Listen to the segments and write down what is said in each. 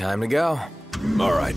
Time to go. All right.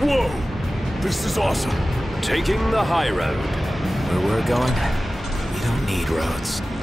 Whoa! This is awesome. Taking the high road. We're going, we don't need roads.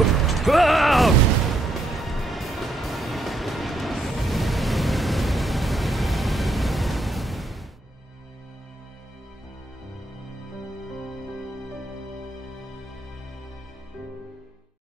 Ah!